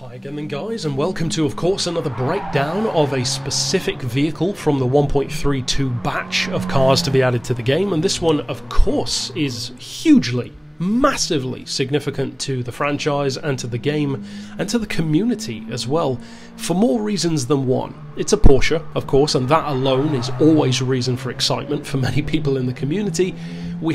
Hi again then guys and welcome to of course another breakdown of a specific vehicle from the 1.32 batch of cars to be added to the game. And this one of course is hugely massively significant to the franchise and to the game and to the community as well for more reasons than one. It's a Porsche, of course, and that alone is always a reason for excitement for many people in the community. We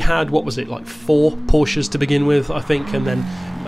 had, what was it, like four Porsches to begin with, I think, and then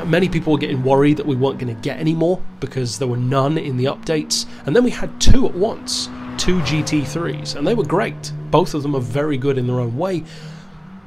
many people were getting worried that we weren't going to get any more because there were none in the updates, and then we had two at once two GT3s, and they were great. Both of them are very good in their own way.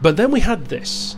But then we had this,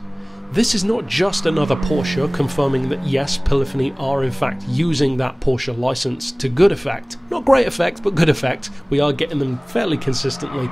this is not just another Porsche confirming that yes, Polyphony are in fact using that Porsche license to good effect. Not great effect, but good effect. We are getting them fairly consistently.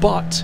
But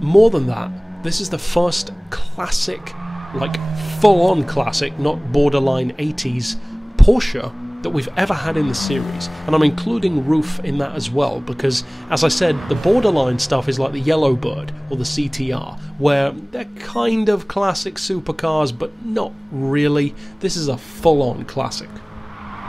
more than that, this is the first classic, like full on classic, not borderline 80s Porsche that we've ever had in the series, and I'm including RUF in that as well because, as I said, the borderline stuff is like the Yellowbird or the CTR, where they're kind of classic supercars, but not really. This is a full on classic.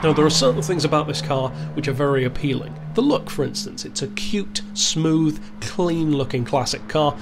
Now, there are certain things about this car which are very appealing. The look, for instance, it's a cute, smooth, clean looking classic car.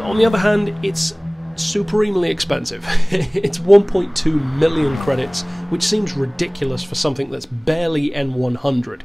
On the other hand, it's supremely expensive. it's 1.2 million credits, which seems ridiculous for something that's barely N100.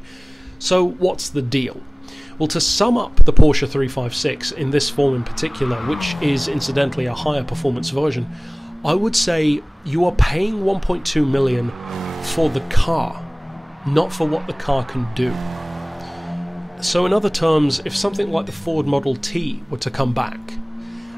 So, what's the deal? Well, to sum up the Porsche 356 in this form in particular, which is incidentally a higher performance version, I would say you are paying 1.2 million for the car, not for what the car can do. So, in other terms, if something like the Ford Model T were to come back,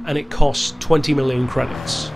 and it costs 20 million credits.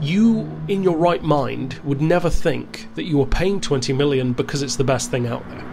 You, in your right mind, would never think that you were paying 20 million because it's the best thing out there.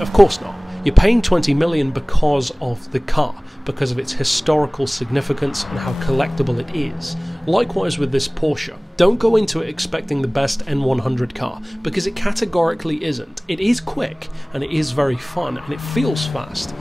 Of course not. You're paying 20 million because of the car, because of its historical significance and how collectible it is. Likewise with this Porsche. Don't go into it expecting the best N100 car, because it categorically isn't. It is quick, and it is very fun, and it feels fast,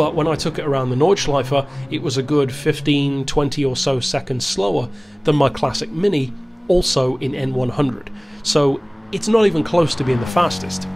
but when I took it around the Nordschleife, it was a good 15, 20 or so seconds slower than my classic Mini, also in N100. So it's not even close to being the fastest.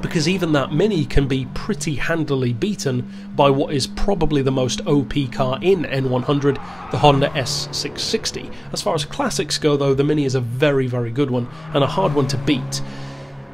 Because even that Mini can be pretty handily beaten by what is probably the most OP car in N100, the Honda S660. As far as classics go, though, the Mini is a very, very good one and a hard one to beat.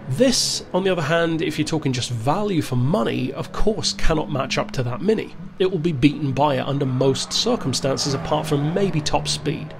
This, on the other hand, if you're talking just value for money, of course cannot match up to that Mini. It will be beaten by it under most circumstances, apart from maybe top speed.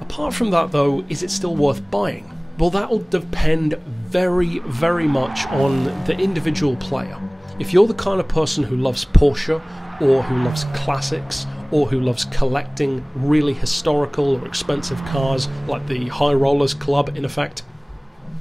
Apart from that, though, is it still worth buying? Well, that will depend very, very much on the individual player. If you're the kind of person who loves Porsche, or who loves classics, or who loves collecting really historical or expensive cars, like the High Rollers Club, in effect,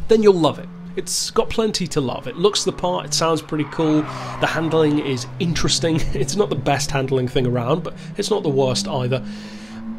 then you'll love it. It's got plenty to love. It looks the part, it sounds pretty cool, the handling is interesting. It's not the best handling thing around, but it's not the worst either.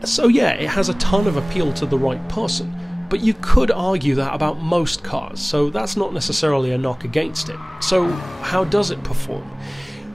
So, yeah, it has a ton of appeal to the right person. But you could argue that about most cars, so that's not necessarily a knock against it. So, how does it perform?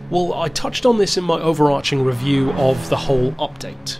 Well, I touched on this in my overarching review of the whole update.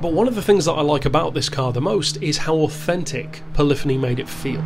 But one of the things that I like about this car the most is how authentic Polyphony made it feel.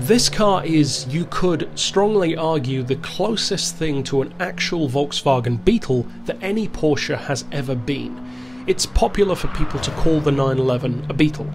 This car is, you could strongly argue, the closest thing to an actual Volkswagen Beetle that any Porsche has ever been. It's popular for people to call the 911 a Beetle.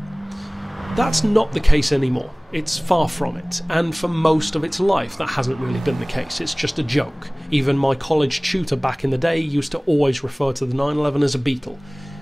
That's not the case anymore. It's far from it, and for most of its life, that hasn't really been the case. It's just a joke. Even my college tutor back in the day used to always refer to the 911 as a Beetle.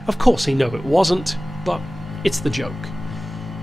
Of course, he knew it wasn't, but it's the joke.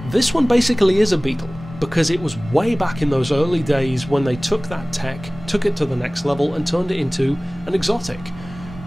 This one basically is a Beetle because it was way back in those early days when they took that tech, took it to the next level, and turned it into an exotic.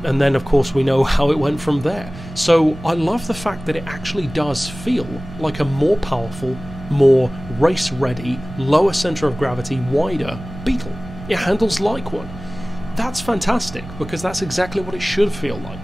And then, of course, we know how it went from there. So I love the fact that it actually does feel like a more powerful, more race ready, lower center of gravity, wider Beetle. It handles like one. That's fantastic because that's exactly what it should feel like.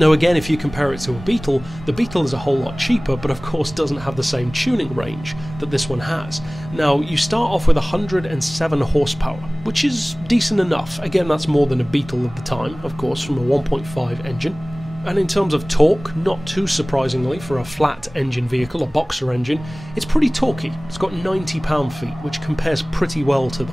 Now, again, if you compare it to a Beetle, the Beetle is a whole lot cheaper, but of course doesn't have the same tuning range that this one has. Now, you start off with 107 horsepower, which is decent enough. Again, that's more than a Beetle at the time, of course, from a 1.5 engine. And in terms of torque, not too surprisingly for a flat engine vehicle, a boxer engine, it's pretty torquey. It's got 90 pound feet, which compares pretty well to the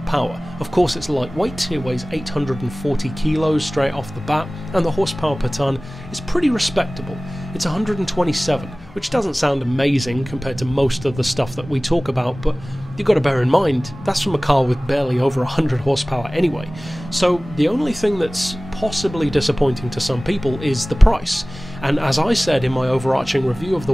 power. Of course, it's lightweight, it weighs 840 kilos straight off the bat, and the horsepower per ton is pretty respectable. It's 127, which doesn't sound amazing compared to most of the stuff that we talk about, but you've got to bear in mind that's from a car with barely over 100 horsepower anyway. So the only thing that's possibly disappointing to some people is the price. And as I said in my overarching review of the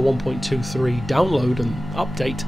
1.23 download and update,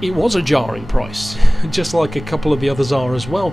it was a jarring price, just like a couple of the others are as well.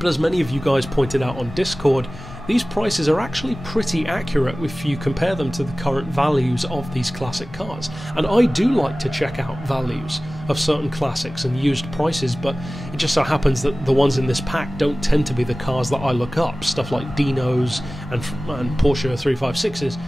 But as many of you guys pointed out on Discord, these prices are actually pretty accurate if you compare them to the current values of these classic cars. And I do like to check out values of certain classics and used prices, but it just so happens that the ones in this pack don't tend to be the cars that I look up, stuff like Dinos and, and Porsche 356s.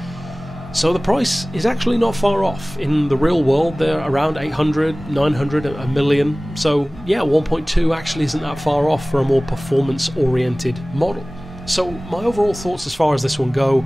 So the price is actually not far off. In the real world, they're around 800, 900, a million. So yeah, 1.2 actually isn't that far off for a more performance-oriented model. So my overall thoughts as far as this one go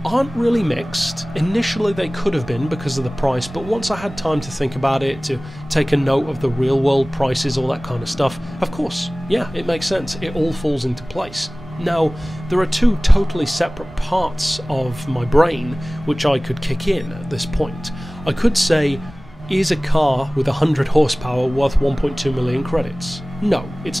aren't really mixed. Initially they could have been because of the price, but once I had time to think about it, to take a note of the real world prices, all that kind of stuff, of course, yeah, it makes sense. It all falls into place. Now, there are two totally separate parts of my brain which I could kick in at this point. I could say, is a car with 100 horsepower worth 1.2 million credits? No, it's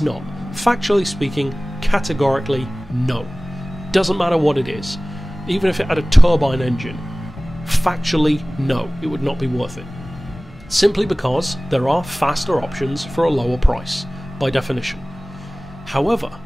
not. Factually speaking, categorically, no. Doesn't matter what it is. Even if it had a turbine engine, factually, no, it would not be worth it. Simply because there are faster options for a lower price, by definition. However,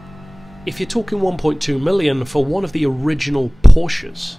if you're talking 1.2 million for one of the original Porsches,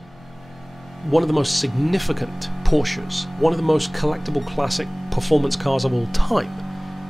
one of the most significant Porsches, one of the most collectible classic performance cars of all time,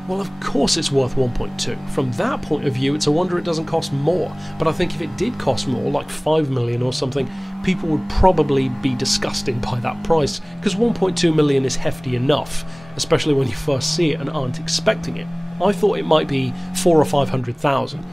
well, of course it's worth 1.2. From that point of view, it's a wonder it doesn't cost more. But I think if it did cost more, like 5 million or something, people would probably be disgusted by that price, because 1.2 million is hefty enough, especially when you first see it and aren't expecting it. I thought it might be four or 500,000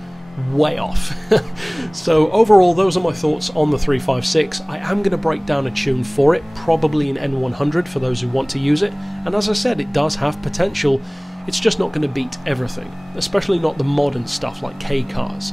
way off. so overall, those are my thoughts on the 356. I am going to break down a tune for it, probably in N100 for those who want to use it. And as I said, it does have potential. It's just not going to beat everything, especially not the modern stuff like K cars.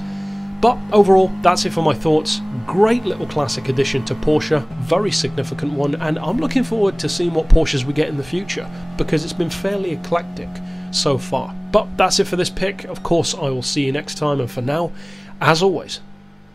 But overall, that's it for my thoughts. Great little classic addition to Porsche, very significant one, and I'm looking forward to seeing what Porsches we get in the future because it's been fairly eclectic so far. But that's it for this pick. Of course, I will see you next time, and for now, as always,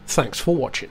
thanks for watching.